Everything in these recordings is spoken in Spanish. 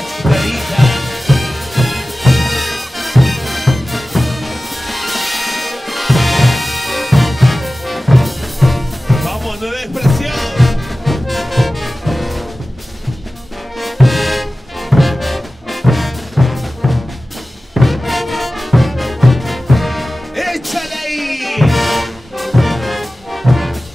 good, buddy.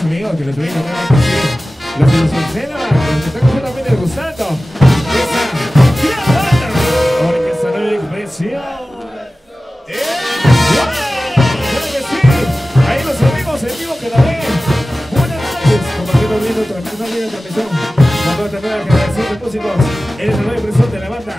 Amigos que lo tuvieron, que. Los de los sinceros, los que están completamente gustando. Porque nueva expresión. ¡Claro que sí! Ahí los amigos en vivo que la ven. Buenas. Compartiendo transmisión. Con toda esta nueva generación de músicos. Eres expresión de la banda.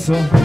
So.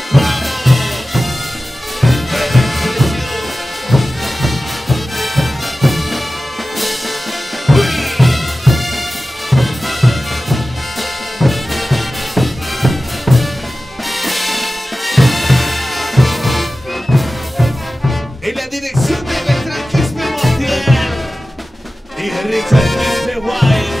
He returns the wine.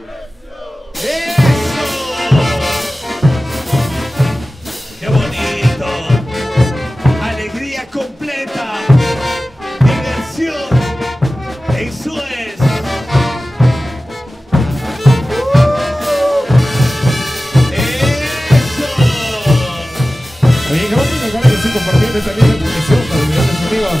Compartiendo esta linda transmisión para los grandes amigos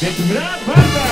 de tu gran banda.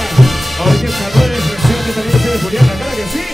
Orquesta Nueva Expresión esta linda de Juliana, claro que sí.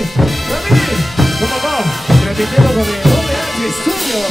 También, como no, transmitiendo con el OVH Studios.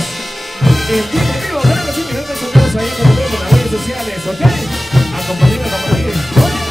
En en vivo, claro que sí, mis grandes amigos ahí como vemos en las redes sociales, ¿ok? A compartir, a compartir.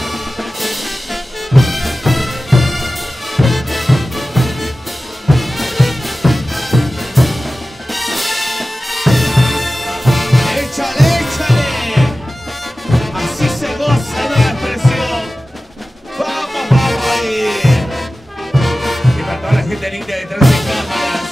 Linda detrás de cámaras.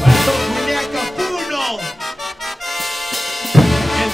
Para todo Julián Capuno. El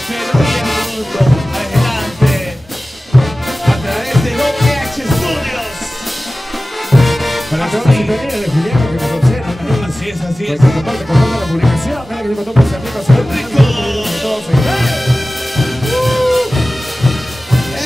mundo. Adelante. A través de WH Studios. para todos los de Juliana que nos observan. ahí. Así es, así es. comparte, comparte la publicación, claro que mis amigos. Rico.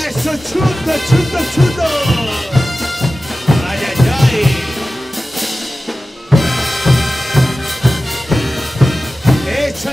Eso, chuta, chuta, chuta. Ay, ay, ay.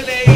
today.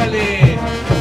Órale.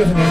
A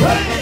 ¡Hey!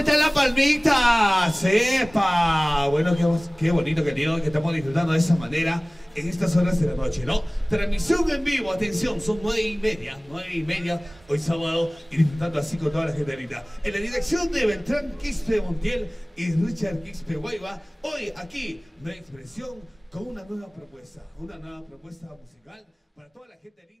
¡Sepa! Bueno, qué, qué bonito que, que estamos disfrutando de esa manera en estas horas de la noche, ¿no? Transmisión en vivo, atención, son nueve y media, nueve y media, hoy sábado, y disfrutando así con toda la gente linda. En la dirección de Beltrán Quispe Montiel y Richard Quispe Guayba, hoy aquí, nueva expresión con una nueva propuesta, una nueva propuesta musical para toda la gente linda.